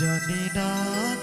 জানি না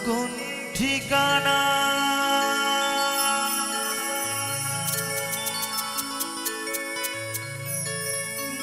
কোন ঠিকানা।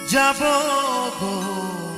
যাব গো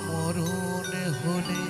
মরণ হলে।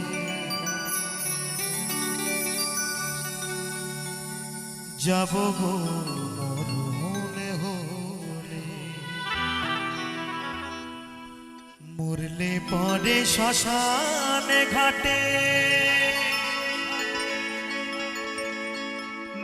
যাব গো মরণ হলে। মরলে পরে শ্মশানে ঘাটে।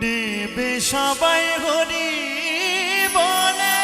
নেবে সবাই হরি বলে।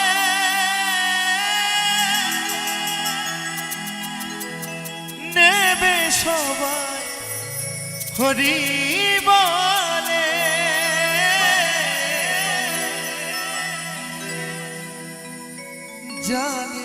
নেবে সবাই হরি বলে। জানি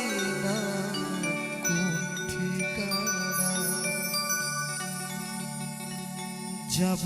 যাব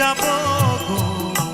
যাব গো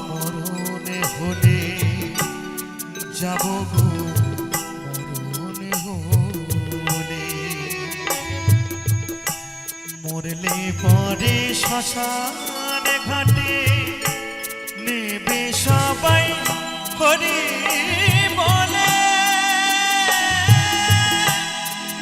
মরণে হলে। যাব গো মরণে হলে। মরলে পরে শ্মশানে ঘাটে নেবে সবাই হরি বলে।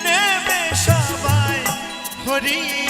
নেবে সবাই হরি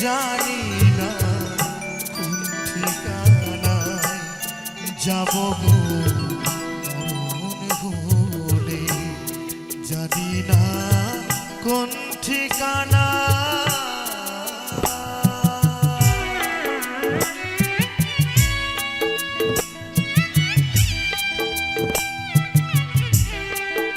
জানি না কোন যাব গো।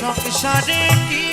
সংসারে কি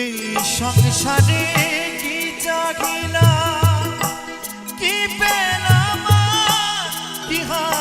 এই সংসারে কি চাহিলা কি পেলাম বিহার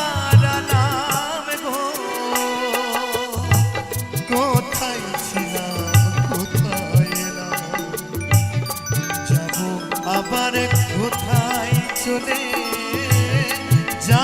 চলে যা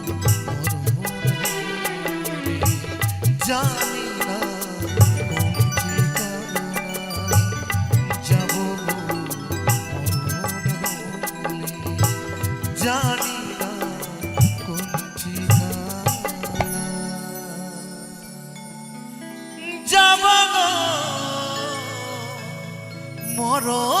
মরণ